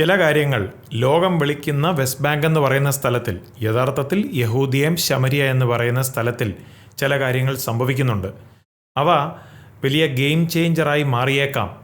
ചില കാര്യങ്ങൾ ലോകം വിളിക്കുന്ന വെസ്റ്റ് ബാങ്ക് എന്ന് പറയുന്ന സ്ഥലത്തിൽ യഥാർത്ഥത്തിൽ യഹൂദിയം ശമരിയ എന്ന് പറയുന്ന സ്ഥലത്തിൽ ചില കാര്യങ്ങൾ സംഭവിക്കുന്നുണ്ട്. അവ വലിയ ഗെയിം ചേഞ്ചറായി മാറിയേക്കാം.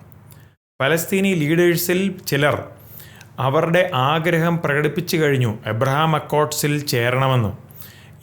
പലസ്തീനി ലീഡേഴ്സിൽ ചിലർ അവരുടെ ആഗ്രഹം പ്രകടിപ്പിച്ചു കഴിഞ്ഞു എബ്രഹാം അക്കോട്ട്സിൽ ചേരണമെന്ന്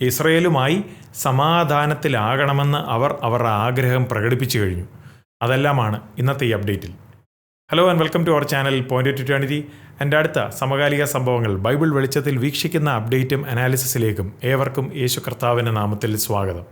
ഇസ്രയേലുമായി സമാധാനത്തിലാകണമെന്ന് അവർ അവരുടെ ആഗ്രഹം പ്രകടിപ്പിച്ചു കഴിഞ്ഞു. അതെല്ലാമാണ് ഇന്നത്തെ ഈ അപ്ഡേറ്റിൽ. Hello and welcome to our channel point two twenty എന്റെ അടുത്ത സമകാലിക സംഭവങ്ങൾ ബൈബിൾ വെളിച്ചത്തിൽ വീക്ഷിക്കുന്ന അപ്ഡേറ്റും അനാലിസിസിലേക്കും ഏവർക്കും യേശു കർത്താവിന്റെ നാമത്തിൽ സ്വാഗതം.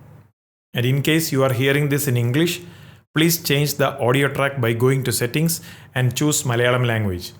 And in case you are hearing this in English please change the audio track by going to settings and choose Malayalam language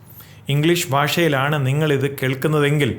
English ഭാഷയിലാണ് നിങ്ങളിത് കേൾക്കുന്നതെങ്കിൽ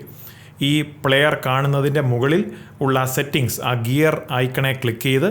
ഈ പ്ലെയർ കാണുന്നതിന്റെ മുകളിൽ ഉള്ള സെറ്റിംഗ്സ് ആ ഗിയർ ഐക്കണെ ക്ലിക്ക് ചെയ്ത്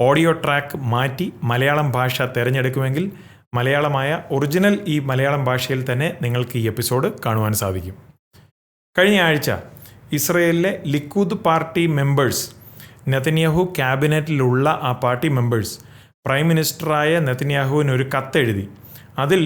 ഓഡിയോ ട്രാക്ക് മാറ്റി മലയാളം ഭാഷ തിരഞ്ഞെടുക്കുമെങ്കിൽ മലയാളമായ ഒറിജിനൽ ഈ മലയാളം ഭാഷയിൽ തന്നെ നിങ്ങൾക്ക് ഈ എപ്പിസോഡ് കാണുവാൻ സാധിക്കും. കഴിഞ്ഞ ആഴ്ച ഇസ്രയേലിലെ ലിക്കൂദ് പാർട്ടി മെമ്പേഴ്സ് നെതന്യാഹു ക്യാബിനറ്റിലുള്ള ആ പാർട്ടി മെമ്പേഴ്സ് പ്രൈം മിനിസ്റ്ററായ നെതന്യാഹുവിന് ഒരു കത്തെഴുതി. അതിൽ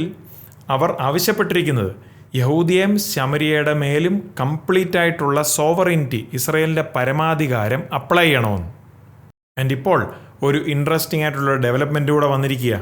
അവർ ആവശ്യപ്പെട്ടിരിക്കുന്നത് യഹൂദിയം ശമരിയയുടെ മേലും കംപ്ലീറ്റ് ആയിട്ടുള്ള സോവറിന്റി ഇസ്രയേലിന്റെ പരമാധികാരം അപ്ലൈ ചെയ്യണമെന്ന്. ആൻഡ് ഇപ്പോൾ ഒരു ഇൻട്രസ്റ്റിംഗ് ആയിട്ടുള്ള ഡെവലപ്മെന്റ് കൂടെ വന്നിരിക്കുക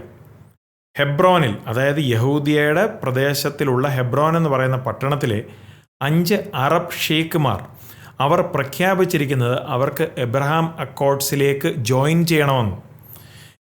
ഹെബ്രോനിൽ അതായത് യഹൂദിയയുടെ പ്രദേശത്തിലുള്ള ഹെബ്രോൻ എന്ന് പറയുന്ന പട്ടണത്തിലെ അഞ്ച് അറബ് ഷെയ്ഖുമാർ അവർ പ്രഖ്യാപിച്ചിരിക്കുന്നത് അവർക്ക് എബ്രഹാം അക്കോഡ്സിലേക്ക് ജോയിൻ ചെയ്യണമെന്ന്.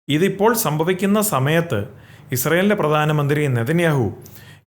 ഇതിപ്പോൾ സംഭവിക്കുന്ന സമയത്ത് ഇസ്രയേലിന്റെ പ്രധാനമന്ത്രി നെതന്യാഹു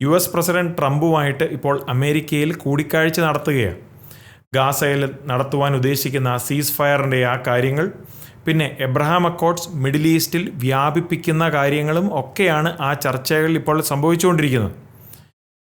യു എസ് പ്രസിഡന്റ് ട്രംപുമായിട്ട് ഇപ്പോൾ അമേരിക്കയിൽ കൂടിക്കാഴ്ച നടത്തുകയാണ്. ഗാസയിൽ നടത്തുവാൻ ഉദ്ദേശിക്കുന്ന സീസ് ഫയറിന്റെ ആ കാര്യങ്ങൾ പിന്നെ എബ്രഹാം അക്കോർഡ്സ് മിഡിൽ ഈസ്റ്റിൽ വ്യാപിപ്പിക്കുന്ന കാര്യങ്ങളും ഒക്കെയാണ് ആ ചർച്ചകളിൽ ഇപ്പോൾ സംഭവിച്ചുകൊണ്ടിരിക്കുന്നത്.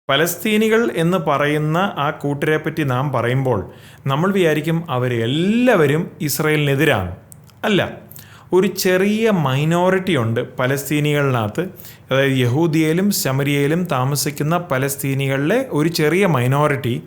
പലസ്തീനികൾ എന്ന് പറയുന്ന ആ കൂട്ടരെ പറ്റി നാം പറയുമ്പോൾ നമ്മൾ വിചാരിക്കും അവരെല്ലാവരും ഇസ്രയേലിനെതിരാണ്. അല്ല ഒരു ചെറിയ മൈനോറിറ്റി ഉണ്ട് പലസ്തീനികളിനകത്ത്. അതായത് യഹൂദിയയിലും ശമരിയയിലും താമസിക്കുന്ന പലസ്തീനികളിലെ ഒരു ചെറിയ മൈനോറിറ്റി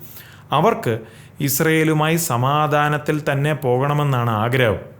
അവർക്ക് ഇസ്രയേലുമായി സമാധാനത്തിൽ തന്നെ പോകണമെന്നാണ് ആഗ്രഹം.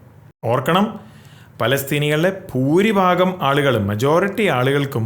ഓർക്കണം പലസ്തീനികളിലെ ഭൂരിഭാഗം ആളുകളും മെജോറിറ്റി ആളുകൾക്കും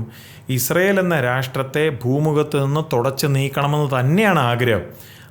ഇസ്രയേൽ എന്ന രാഷ്ട്രത്തെ ഭൂമുഖത്ത് നിന്ന് തുടച്ചു നീക്കണമെന്ന് തന്നെയാണ് ആഗ്രഹം.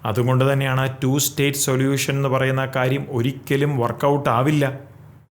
അതുകൊണ്ട് തന്നെയാണ് ടു സ്റ്റേറ്റ് സൊല്യൂഷൻ എന്ന് പറയുന്ന കാര്യം ഒരിക്കലും വർക്കൗട്ട് ആവില്ല.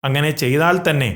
അങ്ങനെ ചെയ്താൽ തന്നെ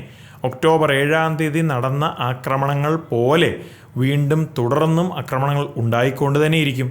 ഒക്ടോബർ ഏഴാം തീയതി നടന്ന ആക്രമണങ്ങൾ പോലെ വീണ്ടും തുടർന്നും ആക്രമണങ്ങൾ ഉണ്ടായിക്കൊണ്ട് തന്നെ ഇരിക്കും.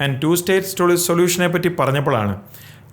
ആൻഡ് ടു സ്റ്റേറ്റ് സൊല്യൂഷനെ പറ്റി പറഞ്ഞപ്പോഴാണ്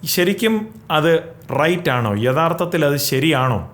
ശരിക്കും അത് റൈറ്റ് ആണോ യഥാർത്ഥത്തിൽ അത് ശരിയാണോ?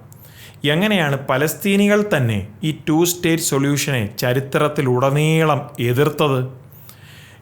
എങ്ങനെയാണ് പലസ്തീനികൾ തന്നെ ഈ ടു സ്റ്റേറ്റ് സൊല്യൂഷനെ ചരിത്രത്തിലുടനീളം എതിർത്തത്?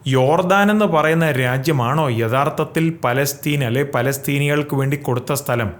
യോർദാൻ എന്ന് പറയുന്ന രാജ്യമാണോ യഥാർത്ഥത്തിൽ പലസ്തീൻ അല്ലെ പലസ്തീനികൾക്ക് വേണ്ടി കൊടുത്ത സ്ഥലം?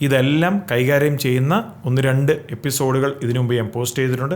ഇതെല്ലാം കൈകാര്യം ചെയ്യുന്ന ഒന്ന് രണ്ട് എപ്പിസോഡുകൾ ഇതിനു ഞാൻ പോസ്റ്റ് ചെയ്തിട്ടുണ്ട്.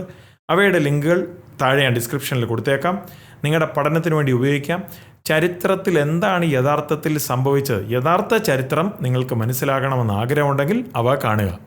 അവയുടെ ലിങ്കുകൾ താഴെ ഞാൻ ഡിസ്ക്രിപ്ഷനിൽ കൊടുത്തേക്കാം. നിങ്ങളുടെ പഠനത്തിന് വേണ്ടി ഉപയോഗിക്കാം. ചരിത്രത്തിൽ എന്താണ് യഥാർത്ഥത്തിൽ സംഭവിച്ചത്? യഥാർത്ഥ ചരിത്രം നിങ്ങൾക്ക് മനസ്സിലാകണമെന്ന് ആഗ്രഹമുണ്ടെങ്കിൽ അവ കാണുക.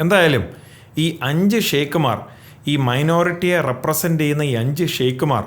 എന്തായാലും ഈ അഞ്ച് ഷെയ്ഖുമാർ ഈ മൈനോറിറ്റിയെ റെപ്രസെന്റ് ചെയ്യുന്ന ഈ അഞ്ച് ഷെയ്ഖുമാർ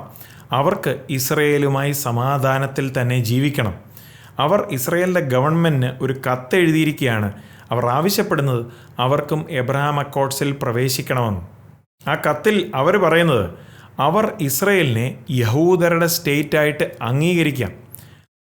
അവർക്ക് ഇസ്രയേലുമായി സമാധാനത്തിൽ തന്നെ ജീവിക്കണം. അവർ ഇസ്രയേലിന്റെ ഗവൺമെന്റിന് ഒരു കത്തെഴുതിയിരിക്കുകയാണ്. അവർ ആവശ്യപ്പെടുന്നത് അവർക്കും എബ്രഹാം അക്കോട്ട്സിൽ പ്രവേശിക്കണമെന്ന്. ആ കത്തിൽ അവർ പറയുന്നത് അവർ ഇസ്രയേലിനെ യഹൂദരുടെ സ്റ്റേറ്റായിട്ട് അംഗീകരിക്കാം.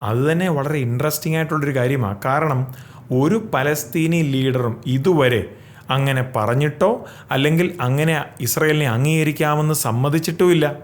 അതുതന്നെ വളരെ ഇൻട്രസ്റ്റിംഗ് ആയിട്ടുള്ളൊരു കാര്യമാണ് കാരണം ഒരു പലസ്തീനി ലീഡറും ഇതുവരെ അങ്ങനെ പറഞ്ഞിട്ടോ അല്ലെങ്കിൽ അങ്ങനെ ഇസ്രയേലിനെ അംഗീകരിക്കാമെന്ന് സമ്മതിച്ചിട്ടുമില്ല.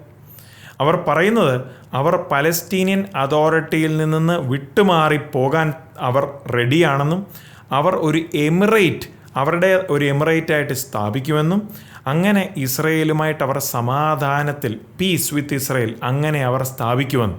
അവർ പറയുന്നത് അവർ പലസ്തീനിയൻ അതോറിറ്റിയിൽ നിന്ന് വിട്ടുമാറി പോകാൻ അവർ റെഡിയാണെന്നും അവർ ഒരു എമിറേറ്റ് അവരുടെ ഒരു എമിറേറ്റ് ആയിട്ട് സ്ഥാപിക്കുമെന്നും അങ്ങനെ ഇസ്രയേലുമായിട്ട് അവർ സമാധാനത്തിൽ പീസ് വിത്ത് ഇസ്രയേൽ അങ്ങനെ അവർ സ്ഥാപിക്കുമെന്ന്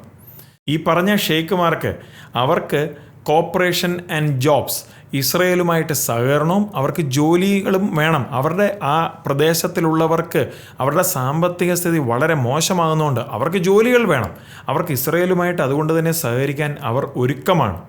ഈ പറഞ്ഞ ഷെയ്ഖുമാർക്ക് അവർക്ക് കോപ്പറേഷൻ ആൻഡ് ജോബ്സ് ഇസ്രയേലുമായിട്ട് സഹകരണവും അവർക്ക് ജോലികളും വേണം. അവരുടെ ആ പ്രദേശത്തിലുള്ളവർക്ക് അവരുടെ സാമ്പത്തിക സ്ഥിതി വളരെ മോശമാകുന്നതുകൊണ്ട് അവർക്ക് ജോലികൾ വേണം. അവർക്ക് ഇസ്രയേലുമായിട്ട് അതുകൊണ്ട് തന്നെ സഹകരിക്കാൻ അവർ ഒരുക്കമാണ്.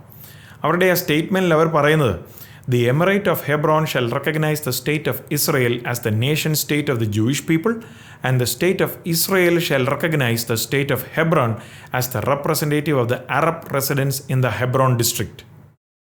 അവരുടെ ആ സ്റ്റേറ്റ്മെന്റിൽ അവർ പറയുന്നത് the emirate of Hebron shall recognize the state of Israel as the nation state of the Jewish people and the state of Israel shall recognize the state of Hebron as the representative of the Arab residents in the Hebron district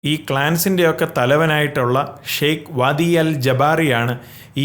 ഈ ക്ലാൻസിന്റെയൊക്കെ തലവനായിട്ടുള്ള ഷെയ്ഖ് വാദി അൽ ജബാറിയാണ്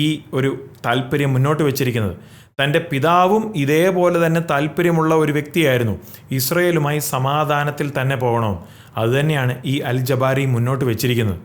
ഈ ഒരു താല്പര്യം മുന്നോട്ട് വച്ചിരിക്കുന്നത്. തന്റെ പിതാവും ഇതേപോലെ തന്നെ താല്പര്യമുള്ള ഒരു വ്യക്തിയായിരുന്നു. ഇസ്രയേലുമായി സമാധാനത്തിൽ തന്നെ പോകണം. അതുതന്നെയാണ് ഈ അൽ ജബാരി മുന്നോട്ട് വെച്ചിരിക്കുന്നത്.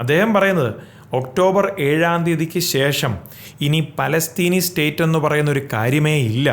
അദ്ദേഹം പറയുന്നത് ഒക്ടോബർ ഏഴാം തീയതിക്ക് ശേഷം ഇനി പലസ്തീനി സ്റ്റേറ്റ് എന്ന് പറയുന്ന ഒരു കാര്യമേ ഇല്ല.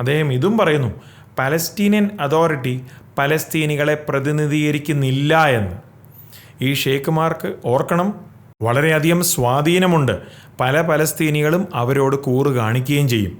അദ്ദേഹം ഇതും പറയുന്നു പലസ്തീനിയൻ അതോറിറ്റി പലസ്തീനികളെ പ്രതിനിധീകരിക്കുന്നില്ല എന്ന്. ഈ ഷേഖുമാർക്ക് ഓർക്കണം വളരെയധികം സ്വാധീനമുണ്ട് പല പലസ്തീനികളും അവരോട് കൂറ് കാണിക്കുകയും ചെയ്യും.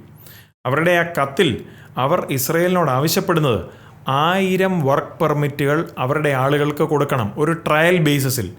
അവരുടെ ആ കത്തിൽ അവർ ഇസ്രയേലിനോട് ആവശ്യപ്പെടുന്നത് ആയിരം വർക്ക് പെർമിറ്റുകൾ അവരുടെ ആളുകൾക്ക് കൊടുക്കണം ഒരു ട്രയൽ ബേസിസിൽ.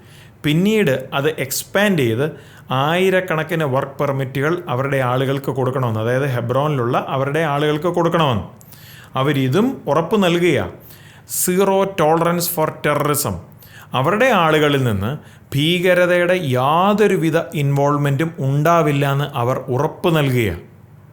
പിന്നീട് അത് എക്സ്പാൻഡ് ചെയ്ത് ആയിരക്കണക്കിന് വർക്ക് പെർമിറ്റുകൾ അവരുടെ ആളുകൾക്ക് കൊടുക്കണമെന്ന് അതായത് ഹെബ്രോനിലുള്ള അവരുടെ ആളുകൾക്ക് കൊടുക്കണമെന്ന്. അവരിതും ഉറപ്പ് നൽകുകയാണ് സീറോ ടോളറൻസ് ഫോർ ടെററിസം അവരുടെ ആളുകളിൽ നിന്ന് ഭീകരതയുടെ യാതൊരുവിധ ഇൻവോൾവ്മെന്റും ഉണ്ടാവില്ല എന്ന് അവർ ഉറപ്പ് നൽകുകയാണ്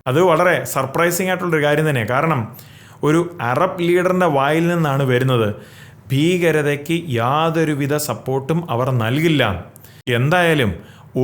അത് വളരെ സർപ്രൈസിങ് ആയിട്ടുള്ളൊരു കാര്യം തന്നെയാണ് കാരണം ഒരു അറബ് ലീഡറിന്റെ വായിൽ നിന്നാണ് വരുന്നത്. ഭീകരതയ്ക്ക് യാതൊരുവിധ സപ്പോർട്ടും അവർ നൽകില്ല. എന്തായാലും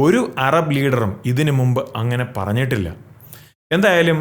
ഒരു അറബ് ലീഡറും ഇതിനു മുമ്പ് അങ്ങനെ പറഞ്ഞിട്ടില്ല. എന്തായാലും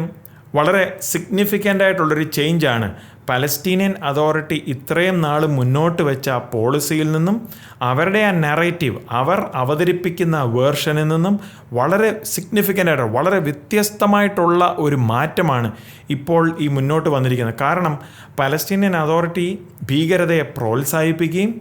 വളരെ സിഗ്നിഫിക്കന്റ് ആയിട്ടുള്ളൊരു ചേഞ്ചാണ് പലസ്തീനിയൻ അതോറിറ്റി ഇത്രയും നാൾ മുന്നോട്ട് വെച്ച ആ പോളിസിയിൽ നിന്നും അവരുടെ ആ നറേറ്റീവ് അവർ അവതരിപ്പിക്കുന്ന വേർഷനിൽ നിന്നും വളരെ സിഗ്നിഫിക്കന്റ് വളരെ വ്യത്യസ്തമായിട്ടുള്ള ഒരു മാറ്റമാണ് ഇപ്പോൾ ഈ മുന്നോട്ട് വന്നിരിക്കുന്നത്. കാരണം പലസ്റ്റീനിയൻ അതോറിറ്റി ഭീകരതയെ പ്രോത്സാഹിപ്പിക്കുകയും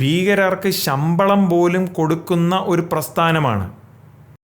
ഭീകരർക്ക് ശമ്പളം പോലും കൊടുക്കുന്ന ഒരു പ്രസ്ഥാനമാണ്.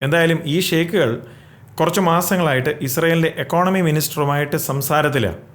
എന്തായാലും ഈ ഷേക്കുകൾ കുറച്ച് മാസങ്ങളായിട്ട് ഇസ്രയേലിന്റെ എക്കോണമി മിനിസ്റ്ററുമായിട്ട് സംസാരത്തിലാണ്.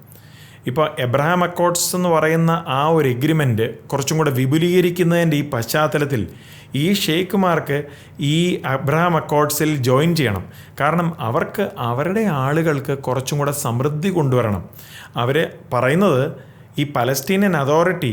ഇപ്പോൾ എബ്രഹാം അക്കോർഡ്സ് എന്ന് പറയുന്ന ആ ഒരു എഗ്രിമെന്റ് കുറച്ചും കൂടെ വിപുലീകരിക്കുന്നതിന്റെ ഈ പശ്ചാത്തലത്തിൽ ഈ ഷെയ്ഖുമാർക്ക് ഈ അബ്രഹാം അക്കോർഡ്സിൽ ജോയിൻ ചെയ്യണം. കാരണം അവർക്ക് അവരുടെ ആളുകൾക്ക് കുറച്ചും കൂടെ സമൃദ്ധി കൊണ്ടുവരണം. അവർ പറയുന്നത് ഈ പലസ്തീനിയൻ അതോറിറ്റി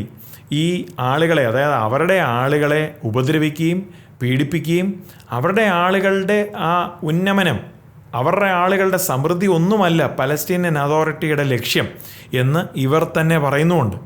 ഈ ആളുകളെ അതായത് അവരുടെ ആളുകളെ ഉപദ്രവിക്കുകയും പീഡിപ്പിക്കുകയും അവരുടെ ആളുകളുടെ ആ ഉന്നമനം അവരുടെ ആളുകളുടെ സമൃദ്ധി ഒന്നുമല്ല പലസ്തീനിയൻ അതോറിറ്റിയുടെ ലക്ഷ്യം എന്ന് ഇവർ തന്നെ പറയുന്നുമുണ്ട്.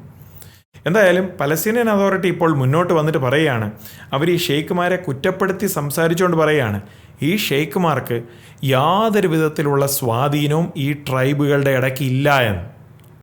എന്തായാലും പലസ്തീനിയൻ അതോറിറ്റി ഇപ്പോൾ മുന്നോട്ട് വന്നിട്ട് പറയുകയാണ്. അവർ ഈ ഷെയ്ഖുമാരെ കുറ്റപ്പെടുത്തി സംസാരിച്ചുകൊണ്ട് പറയുകയാണ്. ഈ ഷെയ്ഖുമാർക്ക് യാതൊരു വിധത്തിലുള്ള സ്വാധീനവും ഈ ട്രൈബുകളുടെ ഇടയ്ക്ക് ഇല്ല എന്ന്.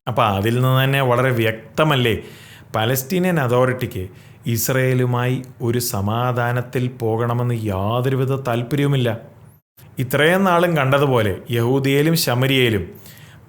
അപ്പോൾ അതിൽ നിന്ന് തന്നെ വളരെ വ്യക്തമല്ലേ? പലസ്തീനിയൻ അതോറിറ്റിക്ക് ഇസ്രയേലുമായി ഒരു സമാധാനത്തിൽ പോകണമെന്ന് യാതൊരുവിധ താല്പര്യവുമില്ല. ഇത്രയും നാളും കണ്ടതുപോലെ യഹൂദിയയിലും ശമരിയയിലും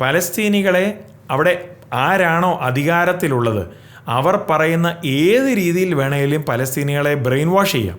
പലസ്തീനികളെ അവിടെ ആരാണോ അധികാരത്തിലുള്ളത് അവർ പറയുന്ന ഏത് രീതിയിൽ വേണമെങ്കിലും പലസ്തീനികളെ ബ്രെയിൻ വാഷ് ചെയ്യാം.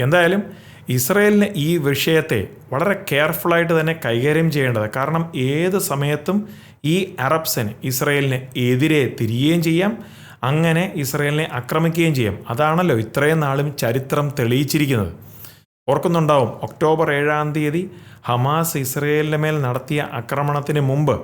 എന്തായാലും ഇസ്രയേലിന് ഈ വിഷയത്തെ വളരെ കെയർഫുള്ളായിട്ട് തന്നെ കൈകാര്യം ചെയ്യേണ്ടത് കാരണം ഏത് സമയത്തും ഈ അറബ്സിന് ഇസ്രയേലിന് എതിരെ തിരിയുകയും ചെയ്യാം അങ്ങനെ ഇസ്രയേലിനെ ആക്രമിക്കുകയും ചെയ്യാം. അതാണല്ലോ ഇത്രയും നാളും ചരിത്രം തെളിയിച്ചിരിക്കുന്നത്. ഓർക്കുന്നുണ്ടാവും. ഒക്ടോബർ ഏഴാം തീയതി ഹമാസ് ഇസ്രയേലിന്റെ മേൽ നടത്തിയ ആക്രമണത്തിന് മുമ്പ്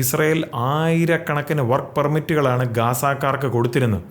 ഇസ്രയേൽ ആയിരക്കണക്കിന് വർക്ക് പെർമിറ്റുകളാണ് ഗാസാക്കാർക്ക് കൊടുത്തിരുന്നത്.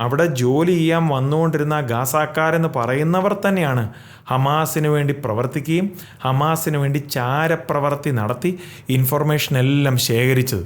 അവിടെ ജോലി ചെയ്യാൻ വന്നുകൊണ്ടിരുന്ന ഗാസാക്കാരെന്ന് പറയുന്നവർ തന്നെയാണ് ഹമാസിന് വേണ്ടി പ്രവർത്തിക്കുകയും ഹമാസിന് വേണ്ടി ചാരപ്രവർത്തി നടത്തി ഇൻഫർമേഷൻ എല്ലാം ശേഖരിച്ചത്.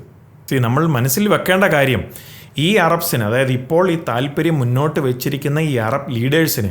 നമ്മൾ മനസ്സിൽ വെക്കേണ്ട കാര്യം. ഈ അറബ്സിന് അതായത് ഇപ്പോൾ ഈ താല്പര്യം മുന്നോട്ട് വെച്ചിരിക്കുന്ന ഈ അറബ് ലീഡേഴ്സിന്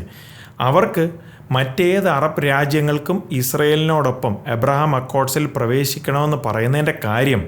അവർക്ക് മറ്റേത് അറബ് രാജ്യങ്ങൾക്കും ഇസ്രയേലിനോടൊപ്പം എബ്രഹാം അക്കോർഡ്സിൽ പ്രവേശിക്കണമെന്ന് പറയുന്നതിന്റെ കാര്യം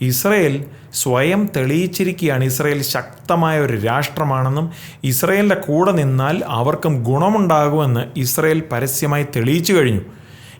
ഇസ്രയേൽ സ്വയം തെളിയിച്ചിരിക്കുകയാണ്. ഇസ്രയേൽ ശക്തമായ ഒരു രാഷ്ട്രമാണെന്നും ഇസ്രയേലിന്റെ കൂടെ നിന്നാൽ അവർക്കും ഗുണമുണ്ടാകുമെന്ന് ഇസ്രയേൽ പരസ്യമായി തെളിയിച്ചു കഴിഞ്ഞു.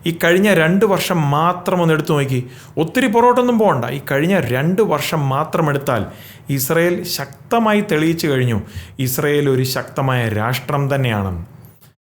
ഈ കഴിഞ്ഞ രണ്ട് വർഷം മാത്രം ഒന്ന് എടുത്തു നോക്കി. ഒത്തിരി പുറകോട്ടൊന്നും പോകണ്ട. ഈ കഴിഞ്ഞ രണ്ട് വർഷം മാത്രം എടുത്താൽ ഇസ്രയേൽ ശക്തമായി തെളിയിച്ചു കഴിഞ്ഞു. ഇസ്രയേൽ ഒരു ശക്തമായ രാഷ്ട്രം തന്നെയാണെന്ന്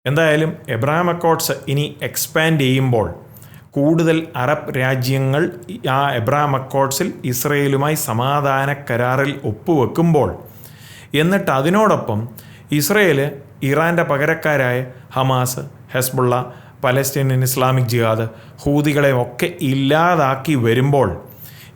എന്തായാലും എബ്രഹാം അക്കോഡ്സ് ഇനി എക്സ്പാൻഡ് ചെയ്യുമ്പോൾ കൂടുതൽ അറബ് രാജ്യങ്ങൾ ആ എബ്രഹാം അക്കോഡ്സിൽ ഇസ്രയേലുമായി സമാധാന കരാറിൽ ഒപ്പുവെക്കുമ്പോൾ എന്നിട്ട് അതിനോടൊപ്പം ഇസ്രയേൽ ഇറാന്റെ പകരക്കാരായ Hamas Hezbollah Palestinian Islamic Jihad ഹൂതികളെ ഒക്കെ ഇല്ലാതാക്കി വരുമ്പോൾ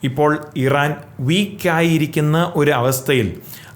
ഇപ്പോൾ ഇറാൻ വീക്കായിരിക്കുന്ന ഒരു അവസ്ഥയിൽ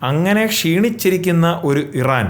അങ്ങനെ ക്ഷീണിച്ചിരിക്കുന്ന ഒരു ഇറാൻ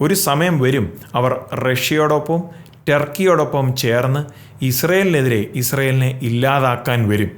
ഒരു സമയം വരും അവർ റഷ്യയോടൊപ്പം ടർക്കിയോടൊപ്പം ചേർന്ന് ഇസ്രയേലിനെതിരെ ഇസ്രയേലിനെ ഇല്ലാതാക്കാൻ വരും.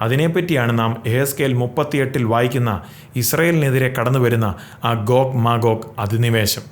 അതിനെപ്പറ്റിയാണ് നാം എഹസ്കേൽ മുപ്പത്തിയെട്ടിൽ വായിക്കുന്ന ഇസ്രയേലിനെതിരെ കടന്നു വരുന്ന ആ ഗോഗ് മാഗോക് അധിനിവേശം.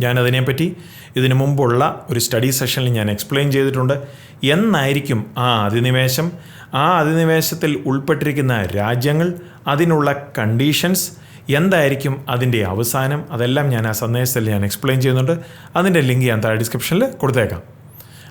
ഞാനതിനെപ്പറ്റി ഇതിനു മുമ്പുള്ള ഒരു സ്റ്റഡി സെഷനിൽ ഞാൻ എക്സ്പ്ലെയിൻ ചെയ്തിട്ടുണ്ട്. എന്നായിരിക്കും ആ അധിനിവേശം? ആ അധിനിവേശത്തിൽ ഉൾപ്പെട്ടിരിക്കുന്ന രാജ്യങ്ങൾ അതിനുള്ള കണ്ടീഷൻസ് എന്തായിരിക്കും അതിന്റെ അവസാനം? അതെല്ലാം ഞാൻ ആ സന്ദേശത്തിൽ ഞാൻ എക്സ്പ്ലെയിൻ ചെയ്യുന്നുണ്ട്. അതിന്റെ ലിങ്ക് ഞാൻ താഴെ ഡിസ്ക്രിപ്ഷനിൽ കൊടുത്തേക്കാം.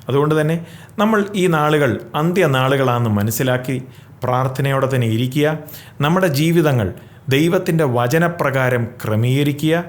അതുകൊണ്ട് തന്നെ നമ്മൾ ഈ നാളുകൾ അന്ത്യനാളുകളാണെന്ന് മനസ്സിലാക്കി പ്രാർത്ഥനയോടെ തന്നെ ഇരിക്കുക. നമ്മുടെ ജീവിതങ്ങൾ ദൈവത്തിന്റെ വചനപ്രകാരം ക്രമീകരിക്കുക.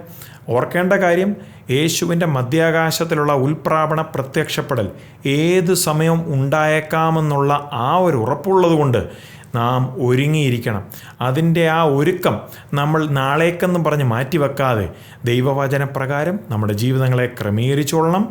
ഓർക്കേണ്ട കാര്യം യേശുവിന്റെ മധ്യാകാശത്തിലുള്ള ഉൽപ്രാപണ പ്രത്യക്ഷപ്പെടൽ ഏത് സമയവും ഉണ്ടായേക്കാമെന്നുള്ള ആ ഒരു ഉറപ്പുള്ളതുകൊണ്ട് നാം ഒരുങ്ങിയിരിക്കണം. അതിന്റെ ആ ഒരുക്കം നമ്മൾ നാളേക്കെന്നും പറഞ്ഞ് മാറ്റിവെക്കാതെ ദൈവവചനപ്രകാരം നമ്മുടെ ജീവിതങ്ങളെ ക്രമീകരിച്ചോളണം.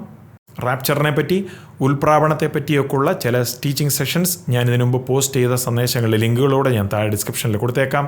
റാപ്ചറിനെ പറ്റി ഉൽപ്രാപണത്തെ പറ്റിയൊക്കെയുള്ള ചില ടീച്ചിങ് സെഷൻസ് ഞാൻ ഇതിനു മുമ്പ് പോസ്റ്റ് ചെയ്ത സന്ദേശങ്ങളുടെ ലിങ്കുകളോടെ ഞാൻ താഴെ ഡിസ്ക്രിപ്ഷനിൽ കൊടുത്തേക്കാം.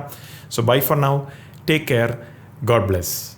So bye for now take care God bless